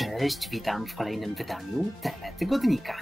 Cześć, witam w kolejnym wydaniu Teletygodnika.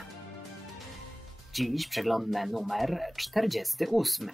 Dziś przeglądnę numer 48.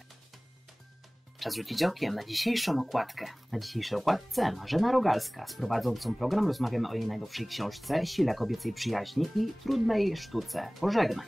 Czas rzucić okiem na dzisiejszą okładkę. Na dzisiejszej okładce Marzena Rogalska. Z prowadzącą program rozmawiamy o jej najnowszej książce Sile kobiecej przyjaźni i trudnej sztuce pożegnaj.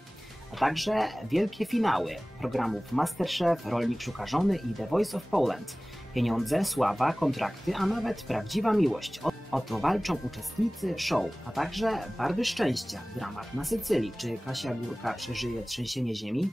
A także wielkie finały programów Masterchef, Rolnik szuka żony i The Voice of Poland. Pieniądze, sława, kontrakty, a nawet prawdziwa miłość. O, to walczą uczestnicy show, a także barwy szczęścia, dramat na Sycylii, czy Kasia Górka przeżyje trzęsienie ziemi,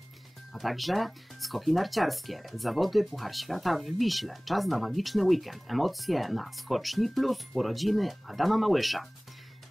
a także skoki narciarskie, zawody Puchar Świata w Wiśle, czas na magiczny weekend, emocje na skoczni plus urodziny Adama Małysza,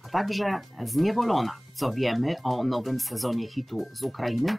a także Zniewolona, co wiemy o nowym sezonie hitu z Ukrainy.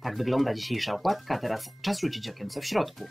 Tak wygląda dzisiejsza okładka, teraz czas rzucić okiem co w środku.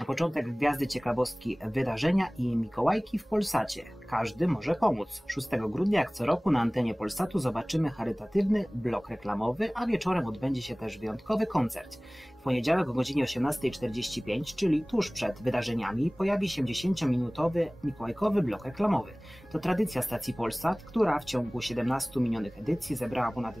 Na początek gwiazdy ciekawostki wydarzenia i Mikołajki w Polsacie. Każdy może pomóc. 6 grudnia, jak co roku, na antenie Polsatu zobaczymy charytatywny blok reklamowy, a wieczorem odbędzie się też wyjątkowy koncert. Poniedziałek o godzinie 18.45, czyli tuż przed wydarzeniami, pojawi się 10-minutowy mikołajkowy blok reklamowy. To tradycja stacji Polsat, która w ciągu 17 minionych edycji zebrała ponad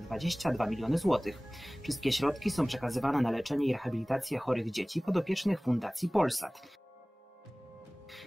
22 miliony złotych. Wszystkie środki są przekazywane na leczenie i rehabilitację chorych dzieci podopiecznych Fundacji Polsat.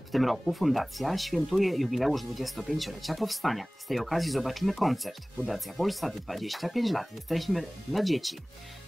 W tym roku fundacja świętuje jubileusz 25-lecia powstania. Z tej okazji zobaczymy koncert. Fundacja Polsat 25 lat. Jesteśmy dla dzieci.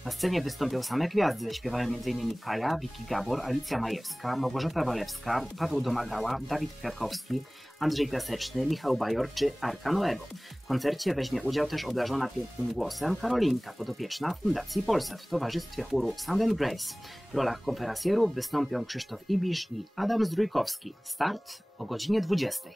Na scenie wystąpią same gwiazdy. Śpiewają m.in. Kaja, Wiki Gabor, Alicja Majewska, Małgorzata Walewska, Paweł Domagała, Dawid Kwiatkowski, Andrzej Piaseczny, Michał Bajor czy Arka Noego. W koncercie weźmie udział też obdarzona pięknym głosem Karolinka, podopieczna Fundacji Polsat w towarzystwie chóru Sound and Grace. W rolach konferencjerów wystąpią Krzysztof Ibisz i Adam Zdrójkowski. Start o godzinie 20.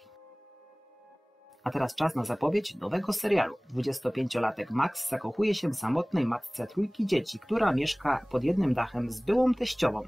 A teraz czas na zapowiedź nowego serialu. 25-latek Max zakochuje się w samotnej matce trójki dzieci, która mieszka pod jednym dachem z byłą teściową.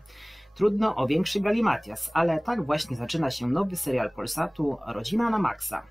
Trudno o większy galimatias, ale tak właśnie zaczyna się nowy serial Polsatu Rodzina na Maxa.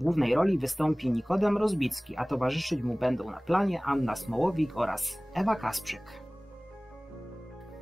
W głównej roli wystąpi Nikodem Rozbicki, a towarzyszyć mu będą na planie Anna Smołowik oraz Ewa Kasprzyk.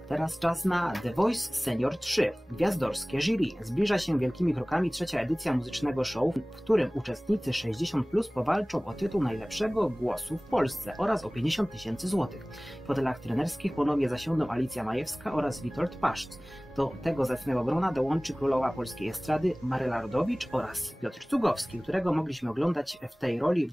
Teraz czas na The Voice Senior 3. Gwiazdorskie jury. Zbliża się wielkimi krokami trzecia edycja muzycznego show, w którym uczestnicy 60 plus powalczą o tytuł najlepszego głosu w Polsce oraz o 50 tysięcy złotych. W fotelach trenerskich ponownie zasiądą Alicja Majewska oraz Witold Paszcz. Do tego zacnego grona dołączy królowa polskiej estrady Maryla Rodowicz oraz Piotr Cugowski, którego mogliśmy oglądać w tej roli w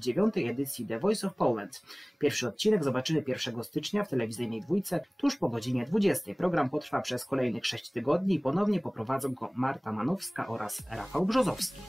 dziewiątej edycji The Voice of Poland. Pierwszy odcinek zobaczymy 1 stycznia w telewizyjnej dwójce tuż po godzinie 20. Program potrwa przez kolejnych 6 tygodni i ponownie poprowadzą go Marta Manowska oraz Rafał Brzozowski.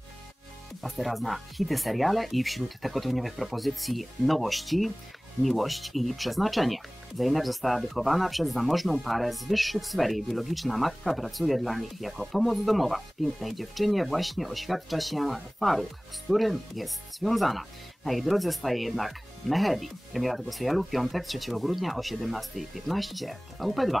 Czas teraz na hity seriale i wśród tygodniowych propozycji nowości Miłość i Przeznaczenie. Zeynep została wychowana przez zamożną parę z wyższych sfer. Jej biologiczna matka pracuje dla nich jako pomoc domowa. Pięknej dziewczynie właśnie oświadcza się Faruk, z którym jest związana. Na jej drodze staje jednak Mehedi. Premiera tego serialu w piątek 3 grudnia o 17.15 TVP2.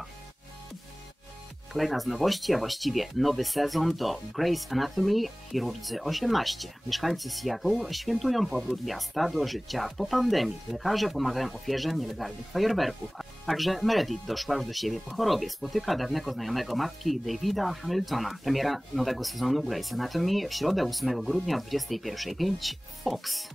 Kolejna z nowości, a właściwie nowy sezon to Grey's Anatomy Chirurdzy 18. Mieszkańcy Seattle świętują powrót miasta do życia po pandemii. Lekarze pomagają ofierze nielegalnych fajerwerków. Także Meredith doszła już do siebie po chorobie. Spotyka dawnego znajomego matki Davida Hamiltona. Premiera nowego sezonu Grey's Anatomy w środę 8 grudnia o 21.05 Fox.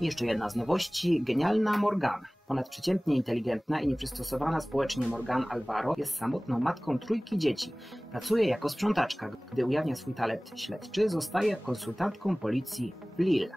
I jeszcze jedna z nowości, genialna Morgana. Ponadprzeciętnie inteligentna i nieprzystosowana społecznie Morgan Alvaro jest samotną matką trójki dzieci. Pracuje jako sprzątaczka. Gdy ujawnia swój talent śledczy, zostaje konsultantką policji w Lille.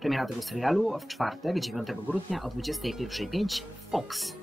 Premiera tego serialu w czwartek, 9 grudnia o 21.05 Fox.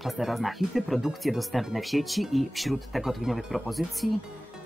Czas teraz na hity, produkcje dostępne w sieci i wśród tygodniowych propozycji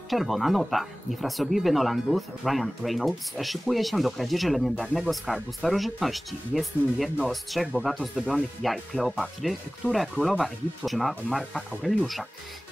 Czerwona nota. Niefrasobliwy Nolan Booth, Ryan Reynolds, szykuje się do kradzieży legendarnego skarbu starożytności. Jest nim jedno z trzech bogato zdobionych jaj Kleopatry, które królowa Egiptu trzyma od Marka Aureliusza.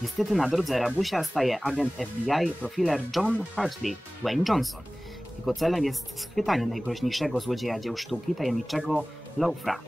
Niestety na drodze rabusia staje agent FBI, profiler John Hartley, Dwayne Johnson. Jego celem jest schwytanie najgroźniejszego złodzieja dzieł sztuki, tajemniczego Loufra.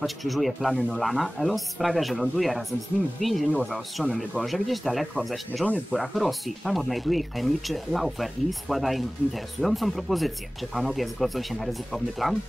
Choć krzyżuje plany Nolana, los sprawia, że ląduje razem z nim w więzieniu o zaostrzonym rygorze gdzieś daleko w zaśnieżonych górach Rosji. Tam odnajduje ich tajemniczy Laufer i składa im interesującą propozycję. Czy panowie zgodzą się na ryzykowny plan?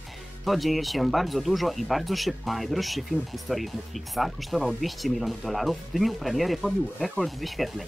To dzieje się bardzo dużo i bardzo szybko. Najdroższy film w historii Netflixa kosztował 200 milionów dolarów. W dniu premiery pobił rekord wyświetleń.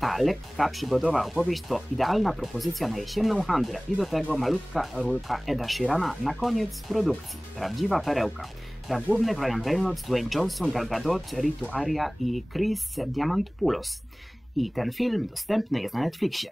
Ta lekka przygodowa opowieść to idealna propozycja na jesienną handrę i do tego malutka rulka Eda Sheerana na koniec produkcji. Prawdziwa perełka. Dla głównych Ryan Reynolds, Dwayne Johnson, Gal Gadot, Ritu Aria i Chris Diamantopoulos. I ten film dostępny jest na Netflixie.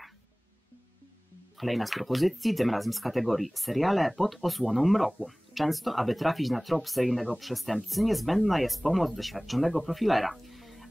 Kolejna z propozycji, tym razem z kategorii seriale pod osłoną mroku. Często, aby trafić na trop seryjnego przestępcy, niezbędna jest pomoc doświadczonego profilera.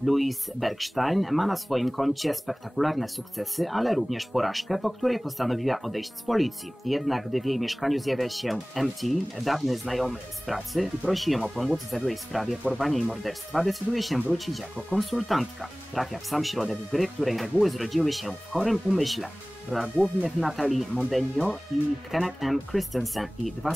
Louis Bergstein ma na swoim koncie spektakularne sukcesy, ale również porażkę, po której postanowiła odejść z policji. Jednak gdy w jej mieszkaniu zjawia się MT, dawny znajomy z pracy, i prosi ją o pomoc w zawiłej sprawie porwania i morderstwa, decyduje się wrócić jako konsultantka. Trafia w sam środek gry, której reguły zrodziły się w chorym umyśle. Dla głównych Natalie Mondenio i Kenneth M. Christensen i dwa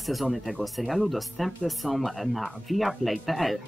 sezony tego serialu dostępne są na viaplay.pl.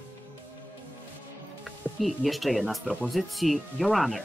I jeszcze jedna z propozycji, Your Honor.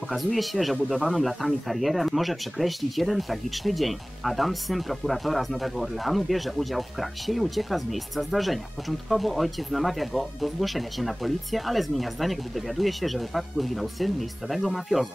Okazuje się, że budowaną latami karierę może przekreślić jeden tragiczny dzień. Adam, syn prokuratora z Nowego Orleanu, bierze udział w kraksie i ucieka z miejsca zdarzenia. Początkowo ojciec namawia go do zgłoszenia się na policję, ale zmienia zdanie, gdy dowiaduje się, że w wypadku zginął syn miejscowego mafiozo.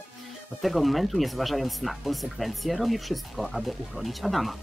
Od tego momentu, nie zważając na konsekwencje, robi wszystko, aby uchronić Adama.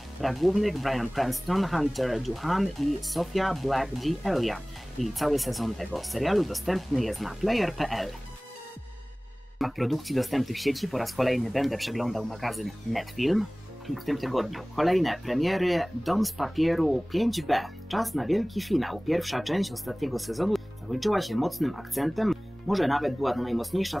Brak głównych Brian Cranston, Hunter Juhan i Sofia Black D. Elia. I cały sezon tego serialu dostępny jest na player.pl. W ramach produkcji dostępnych sieci po raz kolejny będę przeglądał magazyn Netfilm. W tym tygodniu kolejne premiery Dom z papieru 5B. Czas na wielki finał. Pierwsza część ostatniego sezonu zakończyła się mocnym akcentem może nawet była to najmocniejsza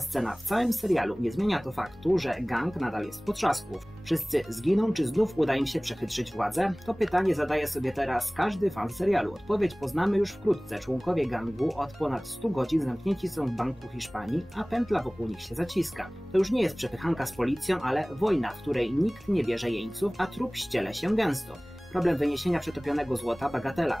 scena w całym serialu. Nie zmienia to faktu, że gang nadal jest w potrzasków. Wszyscy zginą, czy znów uda im się przechytrzyć władzę? To pytanie zadaje sobie teraz każdy fan serialu. Odpowiedź poznamy już wkrótce. Członkowie gangu od ponad 100 godzin zamknięci są w Banku Hiszpanii, a pętla wokół nich się zaciska. To już nie jest przepychanka z policją, ale wojna, w której nikt nie bierze jeńców, a trup ściele się gęsto. Problem wyniesienia przetopionego złota, bagatela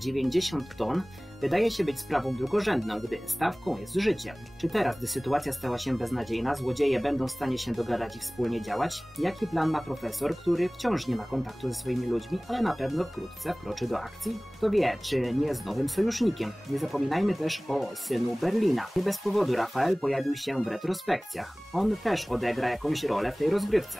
90 ton, wydaje się być sprawą drugorzędną, gdy stawką jest życie. Czy teraz, gdy sytuacja stała się beznadziejna, złodzieje będą w stanie się dogadać i wspólnie działać? Jaki plan ma profesor, który wciąż nie ma kontaktu ze swoimi ludźmi, ale na pewno wkrótce wkroczy do akcji? Kto wie, czy nie z nowym sojusznikiem? Nie zapominajmy też o synu Berlina. Nie bez powodu Rafael pojawił się w retrospekcjach. On też odegra jakąś rolę w tej rozgrywce,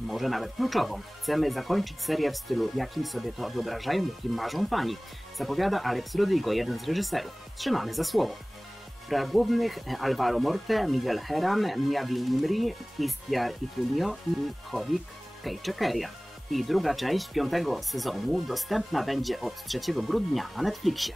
może nawet kluczową. Chcemy zakończyć serię w stylu, jakim sobie to wyobrażają, jakim marzą fani zapowiada Alex Rodrigo, jeden z reżyserów. Trzymamy za słowo. W głównych Alvaro Morte, Miguel Heran, Miavi Nimri, Istiar Itunio i Hovik Kejczekeria. I druga część piątego sezonu dostępna będzie od 3 grudnia na Netflixie.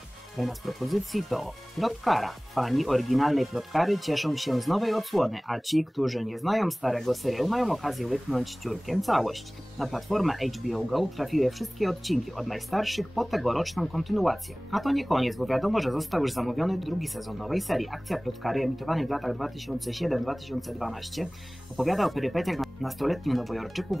Jedna z propozycji to Plotkara. Fani oryginalnej Plotkary cieszą się z nowej odsłony, a ci, którzy nie znają starego serialu, mają okazję łyknąć ciurkiem całość. Na platformę HBO Go trafiły wszystkie odcinki od najstarszych po tegoroczną kontynuację. A to nie koniec, bo wiadomo, że został już zamówiony drugi sezon nowej serii. Akcja Plotkary emitowanej w latach 2007-2012 opowiada o perypetiach nastoletnich nowojorczyków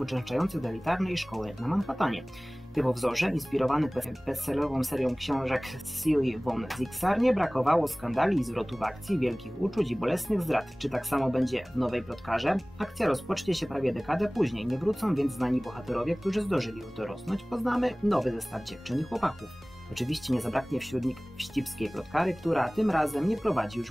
uczęszczających do elitarnej szkoły na Manhattanie. Typowzorze, inspirowany bestsellerową serią książek Silly von Zixar, nie brakowało skandali i zwrotów akcji, wielkich uczuć i bolesnych zdrad. Czy tak samo będzie w nowej plotkarze? Akcja rozpocznie się prawie dekadę później, nie wrócą więc znani bohaterowie, którzy zdążyli już dorosnąć. Poznamy nowy zestaw dziewczyn i chłopaków. Oczywiście nie zabraknie wśród nich wścibskiej plotkary, która tym razem nie prowadzi już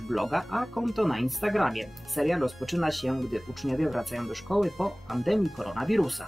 bloga, a konto na Instagramie. Serial rozpoczyna się, gdy uczniowie wracają do szkoły po pandemii koronawirusa.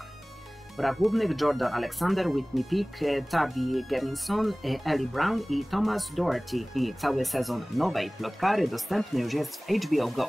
W głównych Jordan Alexander, Whitney Peak, Tabby Gevinson, e, Ellie Brown i Thomas Doherty. I cały sezon nowej plotkary dostępny już jest w HBO Go.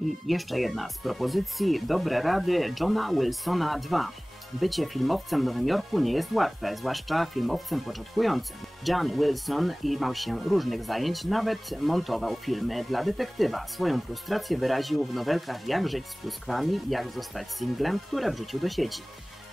I jeszcze jedna z propozycji, dobre rady Johna Wilsona 2. Bycie filmowcem w Nowym Jorku nie jest łatwe, zwłaszcza filmowcem początkującym. John Wilson imał się różnych zajęć, nawet montował filmy dla detektywa. Swoją frustrację wyraził w nowelkach Jak żyć z pluskwami, Jak zostać singlem, które wrzucił do sieci.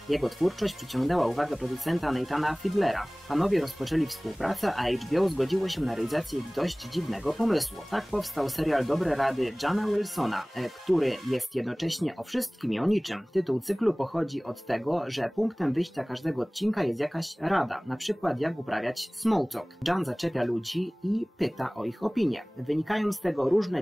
Jego twórczość przyciągnęła uwagę producenta Nathana Fiedlera. Panowie rozpoczęli współpracę, a HBO zgodziło się na realizację dość dziwnego pomysłu. Tak powstał serial Dobre Rady Jana Wilsona, e, który jest jednocześnie o wszystkim i o niczym. Tytuł cyklu pochodzi od tego, że punktem wyjścia każdego odcinka jest jakaś rada, na przykład jak uprawiać small talk. Jan zaczepia ludzi i pyta o ich opinię. Wynikają z tego różne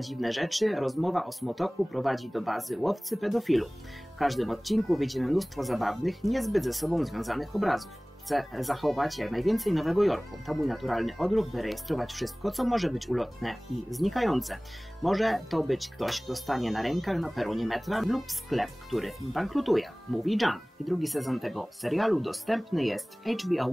dziwne rzeczy, rozmowa o smotoku prowadzi do bazy łowcy pedofilu. W każdym odcinku widzimy mnóstwo zabawnych, niezbyt ze sobą związanych obrazów. Chcę zachować jak najwięcej Nowego Jorku. To mój naturalny odruch, by rejestrować wszystko, co może być ulotne i znikające. Może to być ktoś, kto stanie na rękach na peronie metra lub sklep, który bankrutuje, mówi Jan. I drugi sezon tego serialu dostępny jest HBO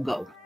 Go.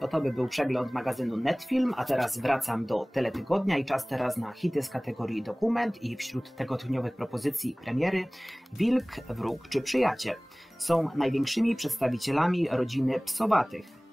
To to by był przegląd magazynu Netfilm, a teraz wracam do teletygodnia i czas teraz na hity z kategorii dokument i wśród tygodniowych propozycji premiery Wilk, Wróg czy Przyjaciel są największymi przedstawicielami rodziny psowatych.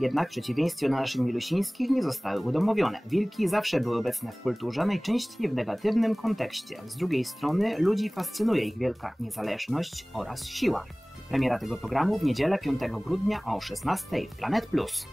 Jednak w przeciwieństwie do naszych milusińskich nie zostały udomowione. Wilki zawsze były obecne w kulturze, najczęściej w negatywnym kontekście. Z drugiej strony ludzi fascynuje ich wielka niezależność oraz siła. Premiera tego programu w niedzielę 5 grudnia o 16 w Planet Plus.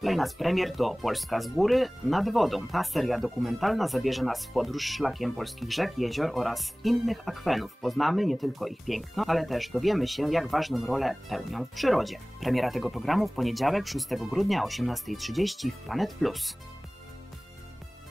Kolejna z premier to Polska z góry nad wodą. Ta seria dokumentalna zabierze nas w podróż szlakiem polskich rzek, jezior oraz innych akwenów. Poznamy nie tylko ich piękno, ale też dowiemy się, jak ważną rolę pełnią w przyrodzie. Premiera tego programu w poniedziałek 6 grudnia o 18.30 w Planet Plus.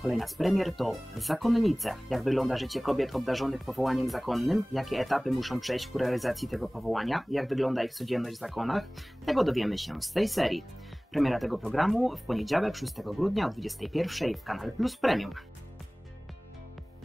Kolejna z premier to zakonnice. Jak wygląda życie kobiet obdarzonych powołaniem zakonnym? Jakie etapy muszą przejść ku realizacji tego powołania? Jak wygląda ich codzienność w zakonach? Tego dowiemy się z tej serii. Premiera tego programu w poniedziałek 6 grudnia o 21 w Kanal Plus Premium.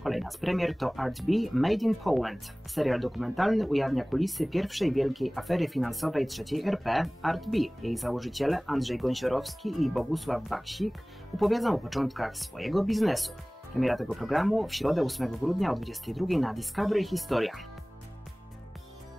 Kolejna z premier to Art B Made in Poland. Serial dokumentalny ujawnia kulisy pierwszej wielkiej afery finansowej III RP Art B. Jej założyciele Andrzej Gąsiorowski i Bogusław Baksik opowiedzą o początkach swojego biznesu. Premiera tego programu w środę 8 grudnia o 22 na Discovery Historia.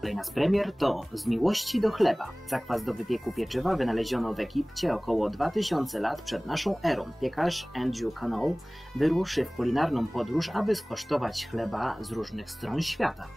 Kolejna z premier to Z miłości do chleba. Zakwas do wypieku pieczywa wynaleziono w Egipcie około 2000 lat przed naszą erą. Piekarz Andrew Cannell wyruszy w kulinarną podróż, aby skosztować chleba z różnych stron świata.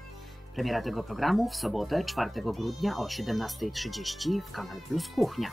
Premiera tego programu w sobotę 4 grudnia o 17.30 w Kanal Plus Kuchnia.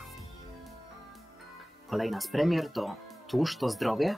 Kolejna z premier to Tłuszcz to zdrowie?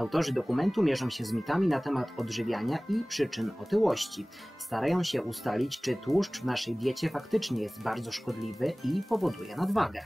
Autorzy dokumentu mierzą się z mitami na temat odżywiania i przyczyn otyłości. Starają się ustalić, czy tłuszcz w naszej diecie faktycznie jest bardzo szkodliwy i powoduje nadwagę.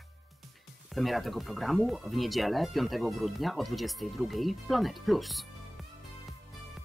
Premiera tego programu w niedzielę 5 grudnia o 22 Planet Plus.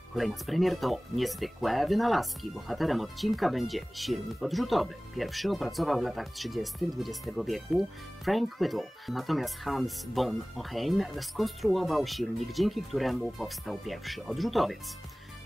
Kolejna z premier to niezwykłe wynalazki. Bohaterem odcinka będzie silnik odrzutowy. Pierwszy opracował w latach 30. XX wieku Frank Whittle, natomiast Hans von Oheim skonstruował silnik, dzięki któremu powstał pierwszy odrzutowiec.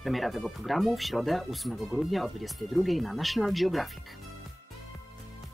Premiera tego programu w środę 8 grudnia o 22 na National Geographic.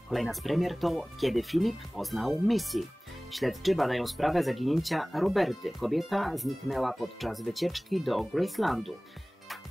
Kolejna z premier to Kiedy Filip poznał Missy. Śledczy badają sprawę zaginięcia Roberty. Kobieta zniknęła podczas wycieczki do Gracelandu.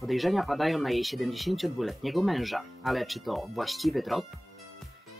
Podejrzenia padają na jej 72-letniego męża, ale czy to właściwy trop?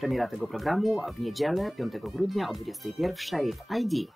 Premiera tego programu w niedzielę 5 grudnia o 21 w ID.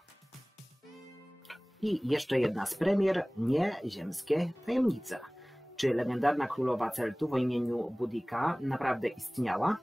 I jeszcze jedna z premier, nie ziemskie tajemnice. Czy legendarna królowa Celtów o imieniu Budika naprawdę istniała?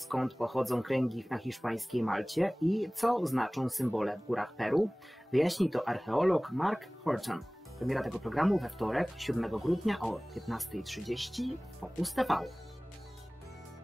Skąd pochodzą kręgi na hiszpańskiej Malcie i co znaczą symbole w górach Peru, wyjaśni to archeolog Mark Horton. Premiera tego programu we wtorek, 7 grudnia o 15.30 w Focus TV.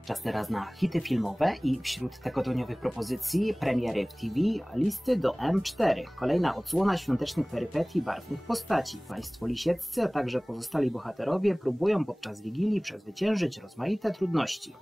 Czas teraz na hity filmowe i wśród tygodniowych propozycji premiery w TV listy do M4. Kolejna odsłona świątecznych perypetii barwnych postaci. Państwo lisieccy, a także pozostali bohaterowie próbują podczas Wigilii przezwyciężyć rozmaite trudności.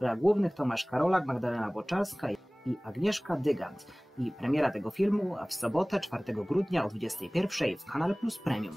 Dla głównych Tomasz Karolak, Magdalena Boczarska i Agnieszka Dygant. I premiera tego filmu w sobotę 4 grudnia o 21 w Kanal Plus Premium.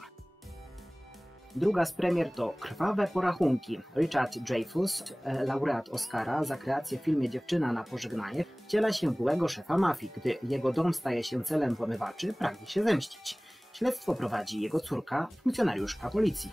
Druga z premier to Krwawe porachunki. Richard Dreyfuss, e, laureat Oscara za kreację w filmie Dziewczyna na pożegnanie, wciela się byłego szefa mafii. Gdy jego dom staje się celem włamywaczy, pragnie się zemścić. Śledztwo prowadzi jego córka, funkcjonariuszka policji.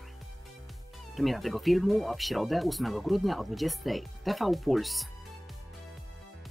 Premiera tego filmu w środę 8 grudnia o 20 TV Puls.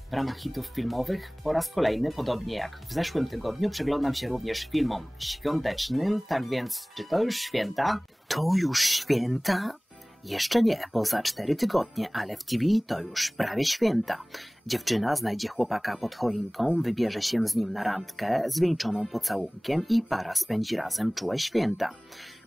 W ramach hitów filmowych po raz kolejny, podobnie jak w zeszłym tygodniu, przyglądam się również filmom świątecznym, tak więc czy to już święta? To już święta? Jeszcze nie, poza cztery tygodnie, ale w TV to już prawie święta. Dziewczyna znajdzie chłopaka pod choinką, wybierze się z nim na randkę, zwieńczoną pocałunkiem i para spędzi razem czułe święta.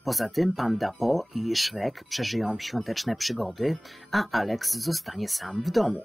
Poza tym Panda Po i Shrek przeżyją świąteczne przygody, a Alex zostanie sam w domu.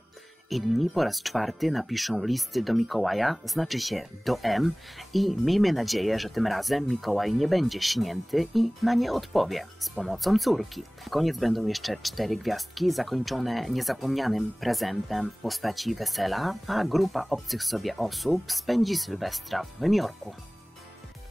Inni po raz czwarty napiszą listy do Mikołaja, znaczy się do M i miejmy nadzieję, że tym razem Mikołaj nie będzie śnięty i na nie odpowie z pomocą córki. Koniec będą jeszcze cztery gwiazdki zakończone niezapomnianym prezentem w postaci wesela, a grupa obcych sobie osób spędzi Sylwestra w Nowym Jorku.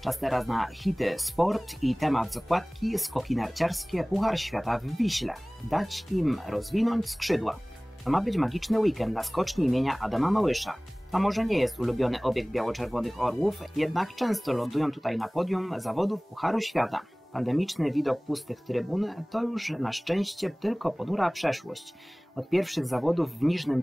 Czas teraz na hity sport i temat z okładki skoki narciarskie Puchar Świata w Wiśle. Dać im rozwinąć skrzydła. To ma być magiczny weekend na skoczni imienia Adama Małysza. To może nie jest ulubiony obiekt biało-czerwonych orłów, jednak często lądują tutaj na podium zawodów Pucharu Świata. Pandemiczny widok pustych trybun to już na szczęście tylko ponura przeszłość. Od pierwszych zawodów w Niżnym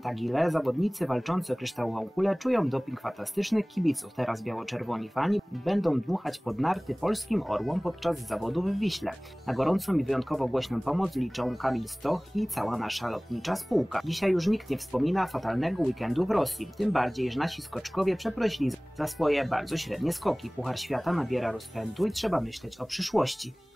Tagile zawodnicy walczący o kryształową kulę czują doping fantastycznych kibiców. Teraz biało-czerwoni fani będą dmuchać pod narty polskim orłom podczas zawodów w Wiśle. Na gorącą i wyjątkowo głośną pomoc liczą Kamil Stoch i cała nasza lotnicza spółka. Dzisiaj już nikt nie wspomina fatalnego weekendu w Rosji, tym bardziej, że nasi skoczkowie przeprosili za swoje bardzo średnie skoki. Puchar świata nabiera rozpędu i trzeba myśleć o przyszłości.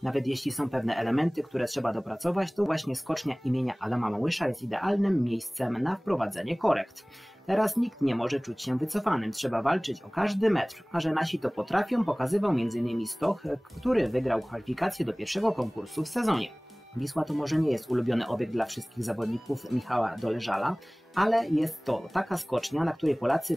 Nawet jeśli są pewne elementy, które trzeba dopracować, to właśnie skocznia imienia Adama Małysza jest idealnym miejscem na wprowadzenie korekt. Teraz nikt nie może czuć się wycofanym, trzeba walczyć o każdy metr, a że nasi to potrafią, pokazywał m.in. Stoch, który wygrał kwalifikację do pierwszego konkursu w sezonie. Wisła to może nie jest ulubiony obiekt dla wszystkich zawodników Michała Doleżala, ale jest to taka skocznia, na której Polacy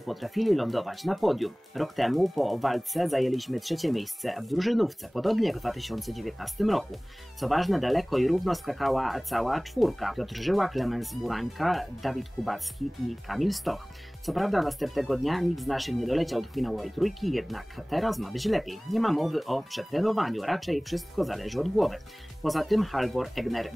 potrafili lądować na podium. Rok temu po walce zajęliśmy trzecie miejsce w drużynówce, podobnie jak w 2019 roku. Co ważne, daleko i równo skakała cała czwórka. Piotr Żyła, Klemens Burańka, Dawid Kubacki i Kamil Stoch. Co prawda następnego dnia nikt z naszych nie doleciał do finałowej trójki, jednak teraz ma być lepiej. Nie ma mowy o przetrenowaniu, raczej wszystko zależy od głowy. Poza tym Halvor Egner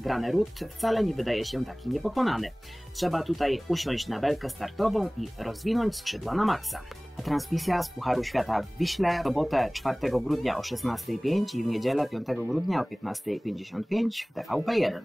Granerud wcale nie wydaje się taki niepokonany. Trzeba tutaj usiąść na belkę startową i rozwinąć skrzydła na maksa. Transmisja z Pucharu Świata w Wiśle w sobotę 4 grudnia o 16.05 i w niedzielę 5 grudnia o 15.55 w TVP1.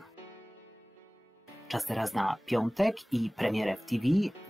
Czas teraz na piątek i premierę w TV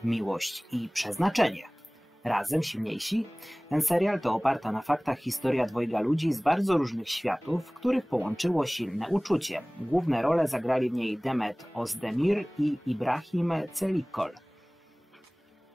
Miłość i Przeznaczenie. Razem silniejsi? Ten serial to oparta na faktach historia dwojga ludzi z bardzo różnych światów, których połączyło silne uczucie. Główne role zagrali w niej Demet Ozdemir i Ibrahim Celikol.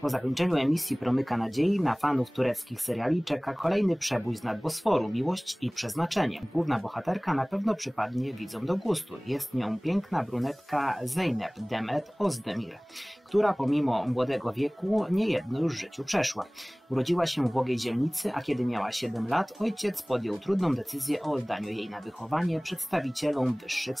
Po zakończeniu emisji Promyka Nadziei na fanów tureckich seriali czeka kolejny przebój z nadbosforu, miłość i przeznaczenie. Główna bohaterka na pewno przypadnie widzom do gustu. Jest nią piękna brunetka Zeynep Demet Ozdemir, która pomimo młodego wieku niejedno już w życiu przeszła. Urodziła się w ubogiej dzielnicy, a kiedy miała 7 lat, ojciec podjął trudną decyzję o oddaniu jej na wychowanie przedstawicielom wyższych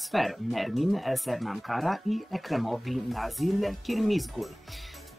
sfer Nermin Sernankara i Ekremowi Nazil Kirmizgul.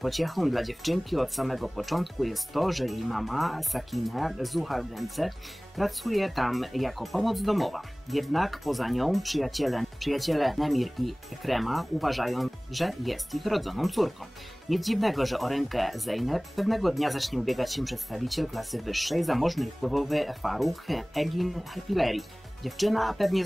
Pociechą dla dziewczynki od samego początku jest to, że jej mama, Sakine Zuhaldence, pracuje tam jako pomoc domowa. Jednak poza nią przyjaciele, przyjaciele Nemir i Ekrema uważają, że jest ich rodzoną córką. Nic dziwnego, że o rękę Zeynep pewnego dnia zacznie ubiegać się przedstawiciel klasy wyższej, zamożny i wpływowy Faruch Egin Hepileri. Dziewczyna pewnie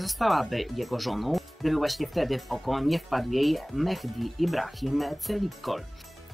zostałaby jego żoną, gdyby właśnie wtedy w oko nie wpadł jej Mehdi Ibrahim Celikol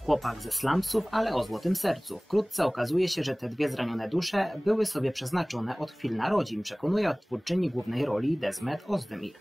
chłopak ze slumsów, ale o złotym sercu. Wkrótce okazuje się, że te dwie zranione dusze były sobie przeznaczone od chwil narodzin, przekonuje odtwórczyni głównej roli Desmet Ozdemir.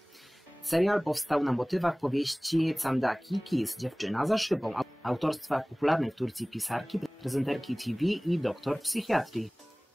Serial powstał na motywach powieści Candaki Kiss, Dziewczyna za szybą, autorstwa popularnej w Turcji pisarki, prezenterki TV i doktor psychiatrii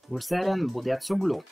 Ulseren Budiacoglu.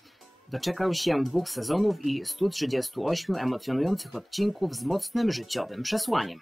Doczekał się dwóch sezonów i 138 emocjonujących odcinków z mocnym życiowym przesłaniem.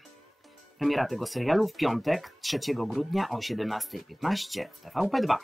Premiera tego serialu w piątek 3 grudnia o 17.15 w TVP2.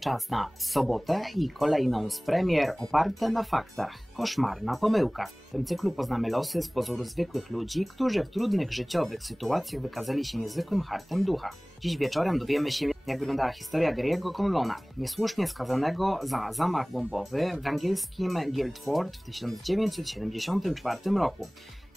Czas na sobotę i kolejną z premier oparte na faktach. Koszmarna pomyłka. W tym cyklu poznamy losy z pozoru zwykłych ludzi, którzy w trudnych życiowych sytuacjach wykazali się niezwykłym hartem ducha. Dziś wieczorem dowiemy się, jak wyglądała historia Gary'ego Conlona, niesłusznie skazanego za zamach bombowy w angielskim Guildford w 1974 roku.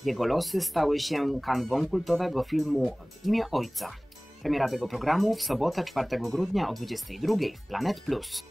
Jego losy stały się kanwą kultowego filmu W imię Ojca. Premiera tego programu w sobotę 4 grudnia o 22 w Planet Plus.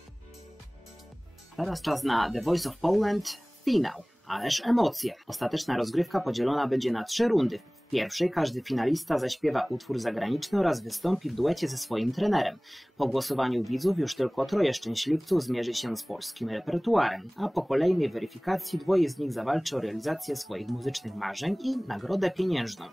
Teraz czas na The Voice of Poland finał. Ależ emocje. Ostateczna rozgrywka podzielona będzie na trzy rundy. Pierwszej każdy finalista zaśpiewa utwór zagraniczny oraz wystąpi w duecie ze swoim trenerem. Po głosowaniu widzów już tylko troje szczęśliwców zmierzy się z polskim repertuarem, a po kolejnej weryfikacji dwoje z nich zawalczy o realizację swoich muzycznych marzeń i nagrodę pieniężną.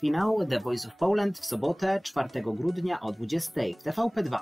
Finał The Voice of Poland w sobotę 4 grudnia o 20 w TVP2.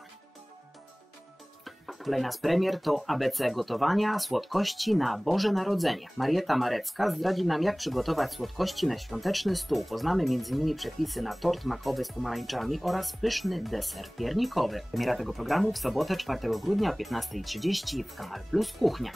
Kolejna z premier to ABC gotowania słodkości na Boże Narodzenie. Marieta Marecka zdradzi nam jak przygotować słodkości na świąteczny stół. Poznamy m.in. przepisy na tort makowy z pomarańczami oraz pyszny deser piernikowy. Premiera tego programu w sobotę 4 grudnia o 15.30 w Kanal Plus Kuchnia.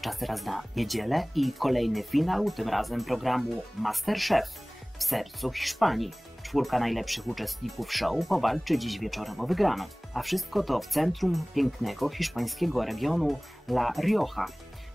Czas teraz na niedzielę i kolejny finał, tym razem programu Masterchef w sercu Hiszpanii. Czwórka najlepszych uczestników show powalczy dziś wieczorem o wygraną, a wszystko to w centrum pięknego hiszpańskiego regionu La Rioja.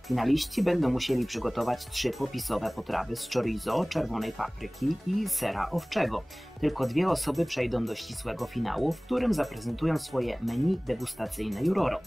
Finaliści będą musieli przygotować trzy popisowe potrawy z chorizo, czerwonej papryki i sera owczego. Tylko dwie osoby przejdą do ścisłego finału, w którym zaprezentują swoje menu degustacyjne jurorom.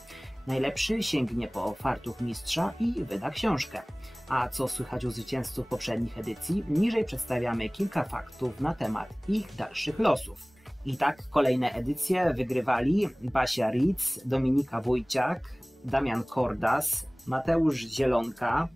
Najlepszy sięgnie po fartuch mistrza i wyda książkę. A co słychać u zwycięzców poprzednich edycji? Niżej przedstawiamy kilka faktów na temat ich dalszych losów. I tak kolejne edycje wygrywali Basia Ritz, Dominika Wójciak, Damian Kordas, Mateusz Zielonka,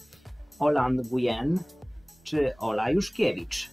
Olan Guyen czy Ola Juszkiewicz.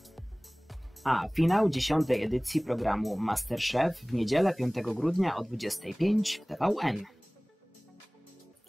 A finał dziesiątej edycji programu Masterchef w niedzielę 5 grudnia o 25 w TVN.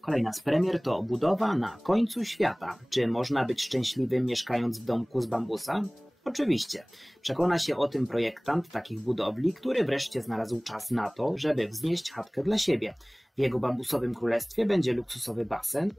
Kolejna z premier to budowa na końcu świata. Czy można być szczęśliwym mieszkając w domku z bambusa? Oczywiście. Przekona się o tym projektant takich budowli, który wreszcie znalazł czas na to, żeby wznieść chatkę dla siebie. W jego bambusowym królestwie będzie luksusowy basen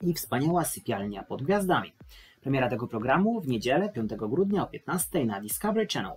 i wspaniała sypialnia pod gwiazdami. Premiera tego programu w niedzielę 5 grudnia o 15 na Discovery Channel.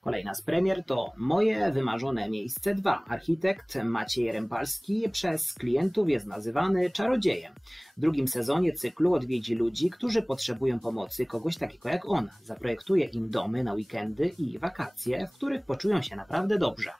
Kolejna z premier to Moje wymarzone miejsce 2. Architekt Maciej Rempalski przez klientów jest nazywany czarodziejem. W drugim sezonie cyklu odwiedzi ludzi, którzy potrzebują pomocy kogoś takiego jak on. Zaprojektuje im domy na weekendy i wakacje, w których poczują się naprawdę dobrze.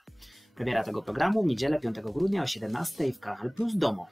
Premiera tego programu w niedzielę 5 grudnia o 17 w Kanal Plus Domo.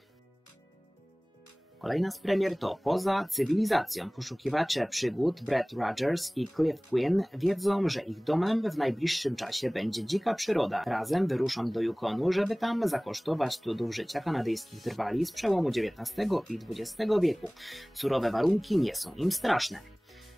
Kolejna z premier to Poza cywilizacją. Poszukiwacze przygód Brett Rogers i Cliff Quinn wiedzą, że ich domem w najbliższym czasie będzie dzika przyroda. Razem wyruszą do Yukonu, żeby tam zakosztować cudów życia kanadyjskich drwali z przełomu XIX i XX wieku. Surowe warunki nie są im straszne.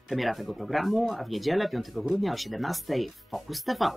Premiera tego programu, a w niedzielę 5 grudnia o 17 w Focus TV.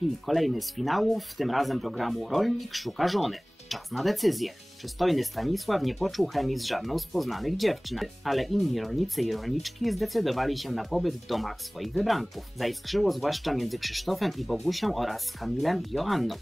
I kolejny z finałów, tym razem programu Rolnik szuka żony. Czas na decyzję. Przystojny Stanisław nie poczuł chemii z żadną z poznanych dziewczyn, ale inni rolnicy i rolniczki zdecydowali się na pobyt w domach swoich wybranków. Zaiskrzyło zwłaszcza między Krzysztofem i Bogusią oraz Kamilem i Joanną.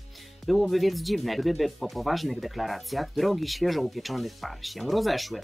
Byłoby więc dziwne, gdyby po poważnych deklaracjach drogi świeżo upieczonych par się rozeszły.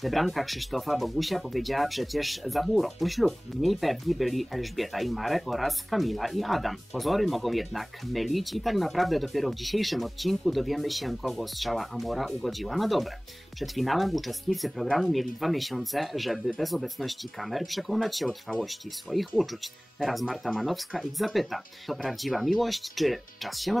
Wybranka Krzysztofa Bogusia powiedziała przecież za pół roku ślub. Mniej pewni byli Elżbieta i Marek oraz Kamila i Adam. Pozory mogą jednak mylić i tak naprawdę dopiero w dzisiejszym odcinku dowiemy się, kogo strzała Amora ugodziła na dobre. Przed finałem uczestnicy programu mieli dwa miesiące, żeby bez obecności kamer przekonać się o trwałości swoich uczuć. Teraz Marta Manowska ich zapyta, to prawdziwa miłość, czy czas się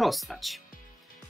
rozstać?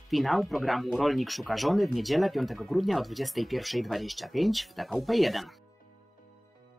Finał programu Rolnik szuka żony w niedzielę 5 grudnia o 21.25 w TVP1.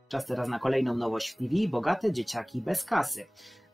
Czas teraz na kolejną nowość w TV. Bogate dzieciaki bez kasy.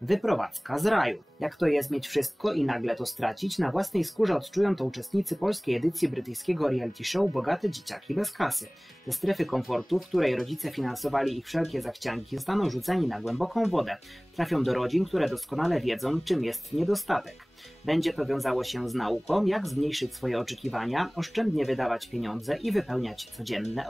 Wyprowadzka z raju. Jak to jest mieć wszystko i nagle to stracić? Na własnej skórze odczują to uczestnicy polskiej edycji brytyjskiego reality show Bogate dzieciaki bez kasy. Ze strefy komfortu, w której rodzice finansowali ich wszelkie zachcianki, zostaną rzuceni na głęboką wodę. Trafią do rodzin, które doskonale wiedzą, czym jest niedostatek. Będzie to wiązało się z nauką, jak zmniejszyć swoje oczekiwania, oszczędnie wydawać pieniądze i wypełniać codzienne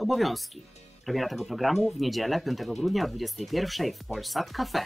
obowiązki. Premiera tego programu w niedzielę 5 grudnia o 21 w Polsat Cafe.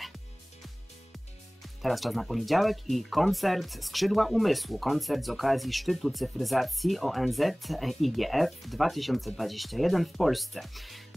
Teraz czas na poniedziałek i koncert Skrzydła Umysłu. Koncert z okazji szczytu cyfryzacji ONZ IGF 2021 w Polsce.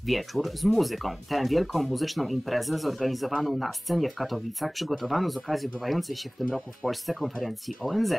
Wieczór z muzyką. Tę wielką muzyczną imprezę zorganizowaną na scenie w Katowicach przygotowano z okazji odbywającej się w tym roku w Polsce konferencji ONZ.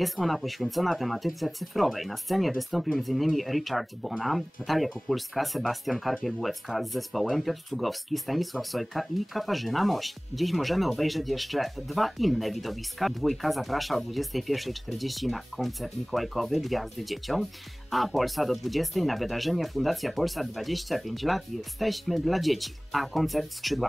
Jest ona poświęcona tematyce cyfrowej. Na scenie wystąpił m.in. Richard Bona, Natalia Kukulska, Sebastian Karpiel-Bułecka z zespołem, Piotr Cugowski, Stanisław Sojka i Katarzyna Moś. Dziś możemy obejrzeć jeszcze dwa inne widowiska. Dwójka zaprasza o 21.40 na koncert mikołajkowy Gwiazdy Dzieciom, a Polsa do 20 na wydarzenie Fundacja Polsa 25 lat Jesteśmy dla dzieci, a koncert Skrzydła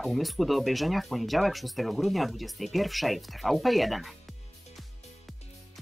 Umysłu do obejrzenia w poniedziałek 6 grudnia o 21 w TVP1.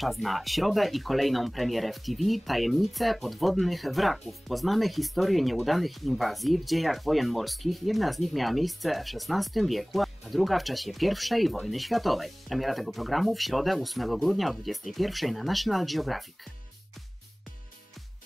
Czas na środę i kolejną premierę w TV Tajemnice podwodnych wraków. Poznamy historię nieudanych inwazji w dziejach wojen morskich. Jedna z nich miała miejsce w XVI wieku, a druga w czasie I wojny światowej. Premiera tego programu w środę 8 grudnia o 21 na National Geographic.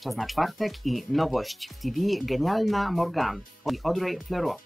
Czas na czwartek i nowość w TV Genialna Morgan i Audrey Fleurot.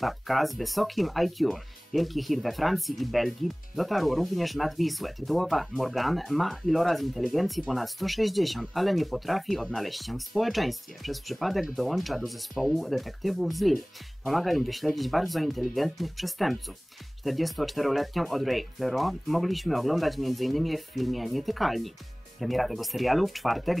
Babka z wysokim IQ. Wielki hit we Francji i Belgii dotarł również nad Wisłę. Tytułowa Morgan ma iloraz inteligencji ponad 160, ale nie potrafi odnaleźć się w społeczeństwie. Przez przypadek dołącza do zespołu detektywów z Lille. Pomaga im wyśledzić bardzo inteligentnych przestępców. 44-letnią Audrey Fleurot mogliśmy oglądać m.in. w filmie Nietykalni. Premiera tego serialu w czwartek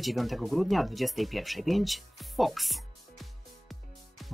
9 grudnia o 21.05 Fox.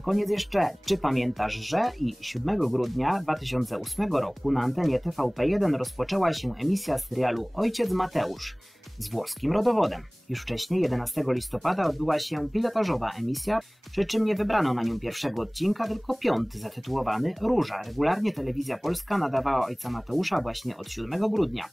Na koniec jeszcze, czy pamiętasz, że i 7 grudnia 2008 roku na antenie TVP1 rozpoczęła się emisja serialu Ojciec Mateusz z włoskim rodowodem. Już wcześniej, 11 listopada, odbyła się pilotażowa emisja, przy czym nie wybrano na nią pierwszego odcinka, tylko piąty, zatytułowany Róża. Regularnie telewizja polska nadawała ojca Mateusza właśnie od 7 grudnia.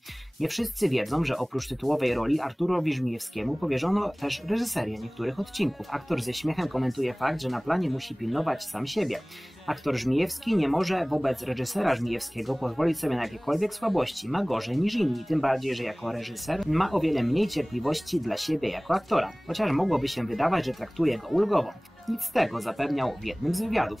Nie wszyscy wiedzą, że oprócz tytułowej roli Arturowi Żmijewskiemu powierzono też reżyserię niektórych odcinków. Aktor ze śmiechem komentuje fakt, że na planie musi pilnować sam siebie. Aktor Żmijewski nie może wobec reżysera Żmijewskiego pozwolić sobie na jakiekolwiek słabości. Ma gorzej niż inni, tym bardziej, że jako reżyser ma o wiele mniej cierpliwości dla siebie jako aktora, chociaż mogłoby się wydawać, że traktuje go ulgowo. Nic z tego zapewniał w jednym z wywiadów.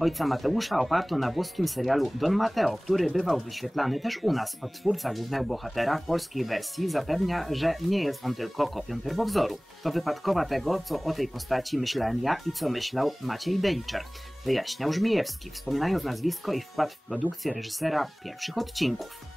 Ojca Mateusza oparto na włoskim serialu Don Mateo, który bywał wyświetlany też u nas. Odtwórca głównego bohatera w polskiej wersji zapewnia, że nie jest on tylko kopią pierwowzoru. To wypadkowa tego, co o tej postaci myślałem ja i co myślał Maciej Deliczer, wyjaśniał Żmijewski, wspominając nazwisko i wkład w produkcję reżysera pierwszych odcinków.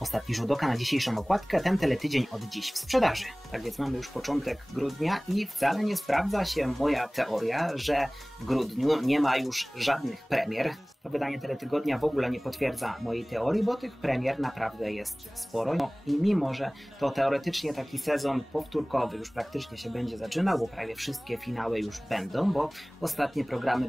Ostatni rzut oka na dzisiejszą okładkę, ten teletydzień od dziś w sprzedaży. Tak więc mamy już początek grudnia i wcale nie sprawdza się moja teoria, że w grudniu nie ma już żadnych premier. To wydanie teletygodnia w ogóle nie potwierdza mojej teorii, bo tych premier naprawdę jest sporo. No I mimo, że to teoretycznie taki sezon powtórkowy już praktycznie się będzie zaczynał, bo prawie wszystkie finały już będą, bo ostatnie programy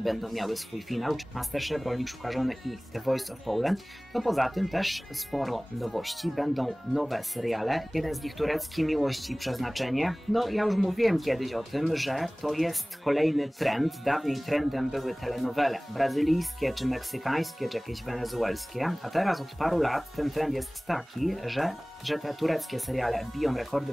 będą miały swój finał, czy Masterchef, Rolnik Szuka Żony i The Voice of Poland, to poza tym też sporo nowości. Będą nowe seriale. Jeden z nich turecki Miłość i Przeznaczenie. No ja już mówiłem kiedyś o tym, że to jest kolejny trend. Dawniej trendem były telenowele brazylijskie czy meksykańskie meksykańskie czy jakieś wenezuelskie, a teraz od paru lat ten trend jest taki, że, że te tureckie seriale biją rekordy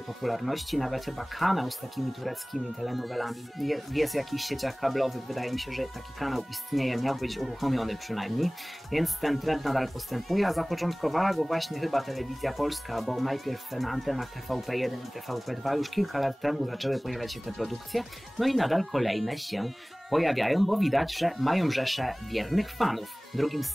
popularności, nawet chyba kanał z takimi tureckimi telenowelami jest w jakichś sieciach kablowych, wydaje mi się, że taki kanał istnieje, miał być uruchomiony przynajmniej, więc ten trend nadal postępuje, a zapoczątkowała go właśnie chyba telewizja polska, bo najpierw na antenach TVP1 i TVP2 już kilka lat temu zaczęły pojawiać się te produkcje, no i nadal kolejne się pojawiają, bo widać, że mają rzeszę wiernych fanów. Drugim z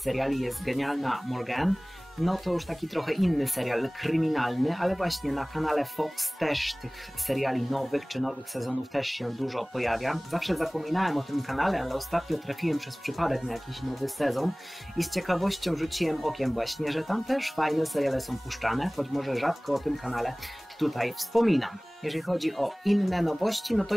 seriali jest Genialna Morgan. No to już taki trochę inny serial, kryminalny, ale właśnie na kanale Fox też tych seriali nowych czy nowych sezonów też się dużo pojawia. Zawsze zapominałem o tym kanale, ale ostatnio trafiłem przez przypadek na jakiś nowy sezon i z ciekawością rzuciłem okiem właśnie, że tam też fajne seriale są puszczane, choć może rzadko o tym kanale tutaj wspominam. Jeżeli chodzi o inne nowości, no to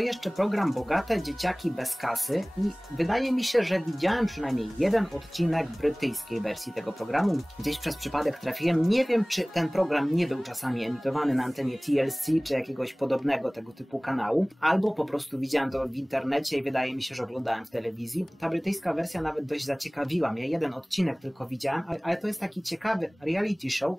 jeszcze program Bogate Dzieciaki bez kasy i wydaje mi się, że widziałem przynajmniej jeden odcinek brytyjskiej wersji tego programu. Gdzieś przez przypadek trafiłem. Nie wiem, czy ten program nie był czasami emitowany na antenie TLC czy jakiegoś podobnego tego typu kanału, albo po prostu widziałem to w internecie i wydaje mi się, że oglądałem w telewizji. Ta brytyjska wersja nawet dość zaciekawiła mnie. Jeden odcinek tylko widziałem, ale to jest taki ciekawy reality show,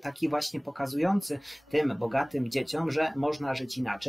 taki właśnie pokazujący tym bogatym dzieciom, że można żyć inaczej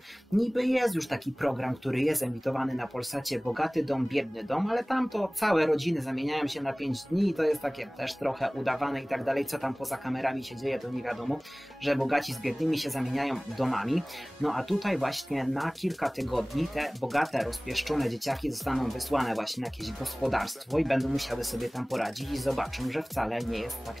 Niby jest już taki program, który jest emitowany na Polsacie Bogaty Dom, Biedny Dom, ale tam to całe rodziny zamieniają się na 5 dni i to jest takie też trochę udawane i tak dalej. Co tam poza kamerami się dzieje, to nie wiadomo, że bogaci z biednymi się zamieniają domami. No a tutaj właśnie na kilka tygodni te bogate, rozpieszczone dzieciaki zostaną wysłane właśnie na jakieś gospodarstwo i będą musiały sobie tam poradzić i zobaczą, że wcale nie jest tak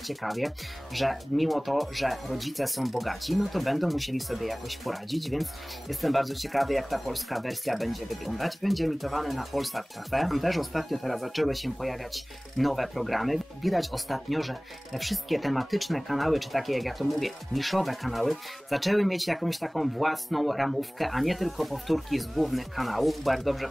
ciekawie, że mimo to, że rodzice są bogaci, no to będą musieli sobie jakoś poradzić, więc Jestem bardzo ciekawy, jak ta polska wersja będzie wyglądać. Będzie emitowane na Polsat Cafe. Tam też ostatnio teraz zaczęły się pojawiać nowe programy. Widać ostatnio, że te wszystkie tematyczne kanały, czy takie jak ja to mówię, niszowe kanały, zaczęły mieć jakąś taką własną ramówkę, a nie tylko powtórki z głównych kanałów, bo jak dobrze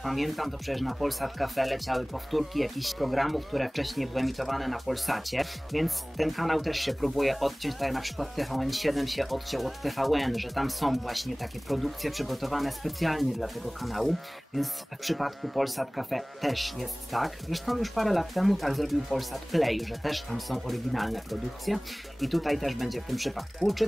pamiętam, to przecież na Polsat Cafe leciały powtórki jakichś programów, które wcześniej były emitowane na Polsacie, więc ten kanał też się próbuje odciąć, tak jak na przykład TVN7 się odciął od TVN, że tam są właśnie takie produkcje przygotowane specjalnie dla tego kanału, więc w przypadku Polsat Cafe też jest tak. Zresztą już parę lat temu tak zrobił Polsat Play, że też tam są oryginalne produkcje i tutaj też będzie w tym przypadku. Czy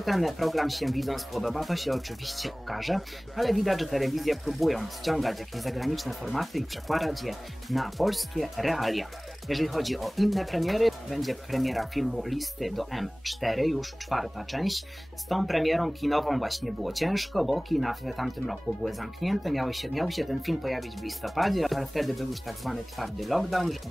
ten program się widzom spodoba, to się oczywiście okaże, ale widać, że telewizje próbują ściągać jakieś zagraniczne formaty i przekładać je na polskie realia. Jeżeli chodzi o inne premiery, będzie premiera filmu Listy do M4, już czwarta część. Z tą premierą kinową właśnie było ciężko, bo kina w tamtym roku były zamknięte. Miały się, miał się ten film pojawić w listopadzie, ale wtedy był już tak zwany twardy lockdown,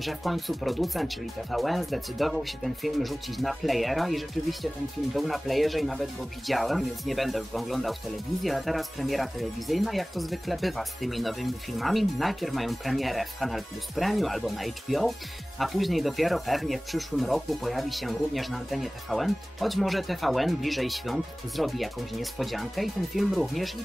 że w końcu producent, czyli TVN, zdecydował się ten film rzucić na playera i rzeczywiście ten film był na playerze i nawet go widziałem, więc nie będę już go oglądał w telewizji, ale teraz premiera telewizyjna, jak to zwykle bywa z tymi nowymi filmami. Najpierw mają premierę w Kanal Plus Premium albo na HBO, a później dopiero pewnie w przyszłym roku pojawi się również na antenie TVN, choć może TVN bliżej świąt zrobi jakąś niespodziankę i ten film również i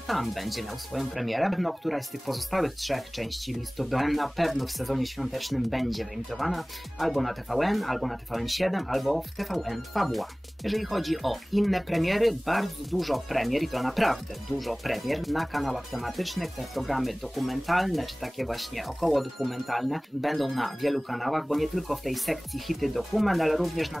tam będzie miał swoją premierę. Pewno któraś z tych pozostałych trzech części listów do na pewno w sezonie świątecznym będzie wyemitowana albo na TVN, albo na TVN7, albo w TVN Fabuła. Jeżeli chodzi o inne premiery, bardzo dużo premier i to naprawdę dużo premier na kanałach tematycznych. Te programy dokumentalne, czy takie właśnie około dokumentalne będą na wielu kanałach, bo nie tylko w tej sekcji hity dokument, ale również na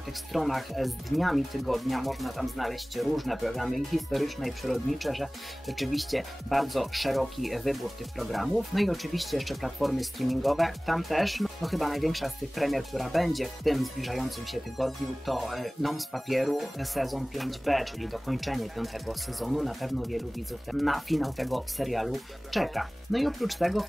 tych stronach z dniami tygodnia można tam znaleźć różne programy historyczne i przyrodnicze, że rzeczywiście bardzo szeroki wybór tych programów. No i oczywiście jeszcze platformy streamingowe. Tam też, no chyba największa z tych premier, która będzie w tym zbliżającym się tygodniu to e, Nom z papieru sezon 5B, czyli dokończenie piątego sezonu. Na pewno wielu widzów na finał tego serialu czeka. No i oprócz tego w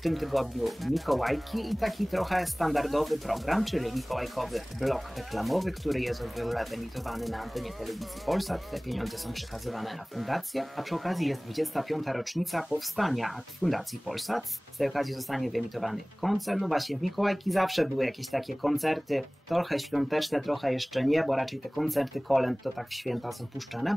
tym tygodniu Mikołajki i taki trochę standardowy program, czyli Mikołajkowy blok reklamowy, który jest od wielu lat emitowany na antenie telewizji Polsat. Te pieniądze są przekazywane na fundację, a przy okazji jest 25. rocznica powstania Fundacji Polsat. Z tej okazji zostanie wyemitowany koncert. No właśnie, w Mikołajki zawsze były jakieś takie koncerty, trochę świąteczne, trochę jeszcze nie, bo raczej te koncerty kolęd to tak w święta są puszczane.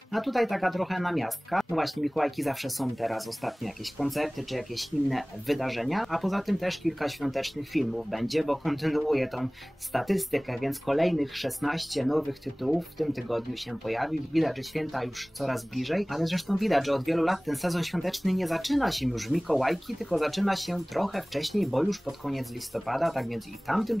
A tutaj taka trochę namiastka. No właśnie, Mikołajki zawsze są teraz ostatnio jakieś koncerty, czy jakieś inne wydarzenia, a poza tym też kilka świątecznych filmów będzie, bo kontynuuje tą statystykę, więc kolejnych 16 nowych tytułów w tym tygodniu się pojawi. Widać, że święta już coraz bliżej, ale zresztą widać, że od wielu lat ten sezon świąteczny nie zaczyna się już w Mikołajki, tylko zaczyna się trochę wcześniej, bo już pod koniec listopada, tak więc i w tamtym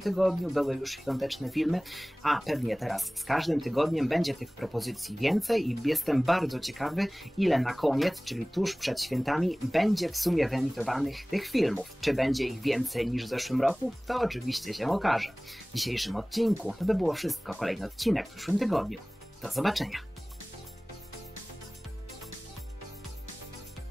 tygodniu były już świąteczne filmy, a pewnie teraz z każdym tygodniem będzie tych propozycji więcej i jestem bardzo ciekawy, ile na koniec, czyli tuż przed świętami, będzie w sumie wyemitowanych tych filmów. Czy będzie ich więcej niż w zeszłym roku? To oczywiście okaże. W dzisiejszym odcinku to by było wszystko. Kolejny odcinek w przyszłym tygodniu. Do zobaczenia.